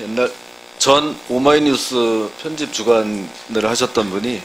옛날 전 오마이뉴스 편집 주간을 하셨던 분이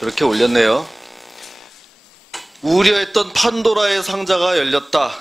저렇게 올렸네요. 우려했던 판도라의 상자가 열렸다.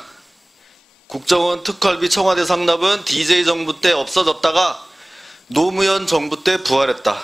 국정원 특활비 청와대 상납은 DJ 정부 때 없어졌다가 노무현 정부 때 부활했다.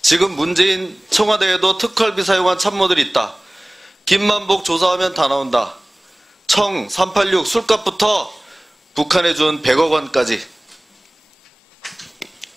지금 문재인 청와대에도 특활비 사용한 참모들이 있다. 김만복 조사하면 다 나온다. 청 386 술값부터 북한에 준 100억 원까지.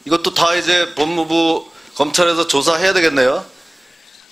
이것도 다 이제 법무부 검찰에서 조사해야 되겠네요.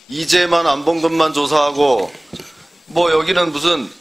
이제만 안 본 것만 조사하고 뭐 여기는 무슨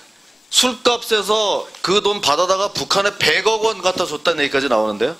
술값에서 그 돈 받아다가 북한에 100억 원 갖다 줬다는 얘기까지 나오는데요.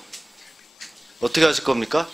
어떻게 하실 겁니까?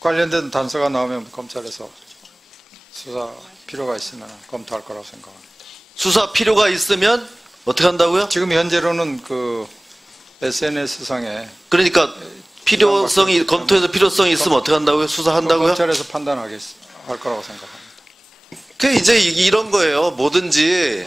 관련된 단서가 나오면 검찰에서 수사 필요가 있으면 검토할 거라고 생각합니다. 수사 필요가 있으면 어떻게 한다고요? 지금 현재로는 그 SNS상에 그러니까 필요성이 검토해서 필요성이 있으면 어떻게 한다고요? 수사한다고요? 검찰에서 판단하겠 할 거라고 생각합니다. 그 이제 이- 이런 거예요. 뭐든지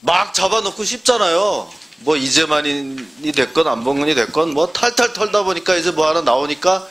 막 잡아놓고 싶잖아요. 뭐 이재만이 됐건 안봉근이 됐건 뭐 탈탈 털다 보니까 이제 뭐 하나 나오니까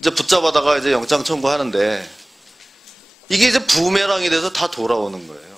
이제 붙잡아다가 이제 영장 청구하는데 이게 이제 부메랑이 돼서 다 돌아오는 거예요.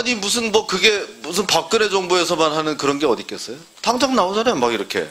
응? 아니 무슨 뭐 그게 무슨 박근혜 정부에서만 하는 그런 게 어디 있겠어요? 당장 나오잖아요. 막 이렇게.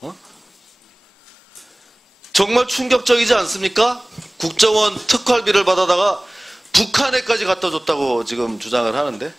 어? 정말 충격적이지 않습니까? 국정원 특활비를 받아다가 북한에까지 갖다 줬다고 지금 주장을 하는데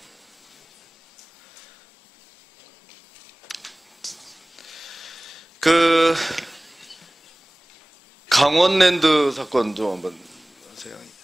그 강원랜드 사건 좀 한번 하세요.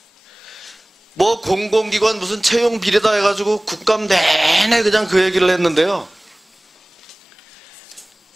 뭐 공공기관 무슨 채용 비례다 해가지고 국감 내내 그냥 그 얘기를 했는데요.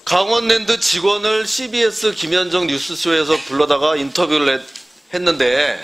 강원랜드 직원을 CBS 김현정 뉴스쇼에서 불러다가 인터뷰를 했, 했는데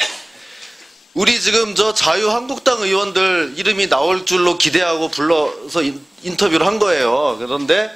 우리 지금 저 자유한국당 의원들 이름이 나올 줄로 기대하고 불러서 인, 인터뷰를 한 거예요. 그런데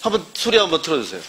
한번 소리 한번 틀어주세요.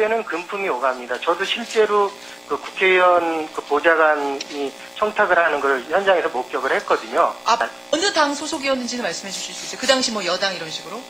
때는 금품이 오갑니다. 저도 실제로 그 국회의원 그 보좌관이 청탁을 하는 걸 현장에서 목격을 했거든요. 아, 어느 당 소속이었는지는 말씀해 주실 수 있어요? 그 당시 뭐 여당 이런 식으로?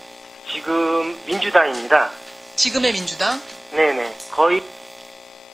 지금 민주당입니다. 지금의 민주당? 네네. 거의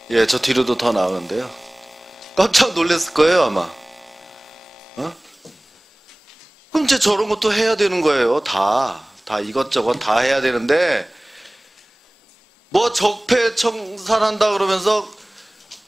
예, 저 뒤로도 더 나오는데요. 깜짝 놀랐을 거예요, 아마. 어? 그럼 이제 저런 것도 해야 되는 거예요, 다. 다 이것저것 다 해야 되는데, 뭐 적폐 청산한다 그러면서,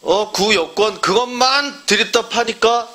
어, 구 여권 그것만 드립다 파니까,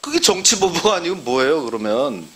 그게 정치보부가 아니고 뭐예요, 그러면.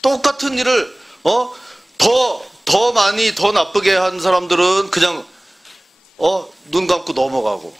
똑같은 일을, 어, 더, 더 많이, 더 나쁘게 한 사람들은 그냥 어, 눈 감고 넘어가고.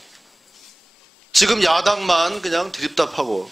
지금 야당만 그냥 드립답하고.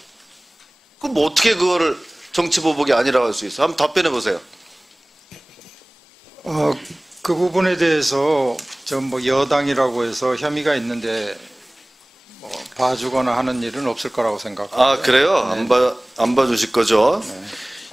그럼 뭐 어떻게 그거를 정치 보복이 아니라고 할 수 있어? 한번 답변해 보세요. 어, 그 부분에 대해서 좀뭐 여당이라고 해서 혐의가 있는데 뭐 봐주거나 하는 일은 없을 거라고 생각합니다. 아, 그래요? 안 봐, 안 봐주실 거죠? 네.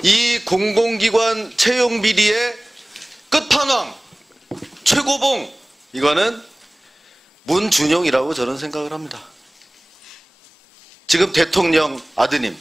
이 공공기관 채용 비리의 끝판왕, 최고봉, 이거는 문준용이라고 저는 생각을 합니다. 지금 대통령 아드님.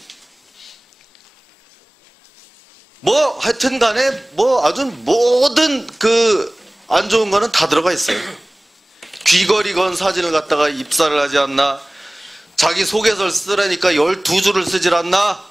뭐, 하여튼 간에, 뭐, 아주 모든 그, 안 좋은 거는 다 들어가 있어요. 귀걸이 건 사진을 갖다가 입사를 하지 않나? 자기 소개서를 쓰라니까 12줄을 쓰질 않나?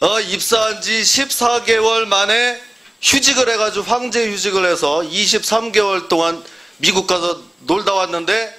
어, 입사한 지 14개월 만에 휴직을 해가지고 황제 휴직을 해서 23개월 동안 미국 가서 놀다 왔는데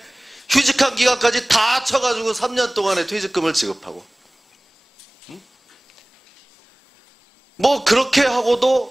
휴직한 기간까지 다 쳐가지고 3년 동안의 퇴직금을 지급하고. 응? 뭐 그렇게 하고도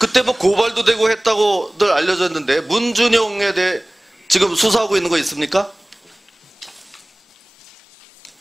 그때 뭐 고발도 되고 했다고들 알려졌는데 문준용에 대해 지금 수사하고 있는 거 있습니까?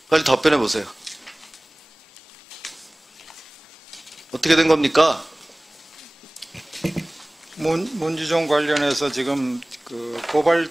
빨리 답변해 보세요. 어떻게 된 겁니까? 문, 문주종 관련해서 지금 그 고발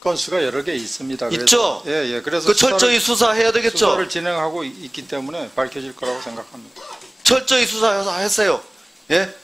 건수가 여러 개 있습니다. 있죠? 예, 예. 그래서 그 철저히 수사를, 수사해야 되겠죠? 수사를 진행하고 있- 있기 때문에 밝혀질 거라고 생각합니다. 철저히 수사했어요. 예?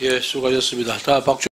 예, 수고하셨습니다. 다 박주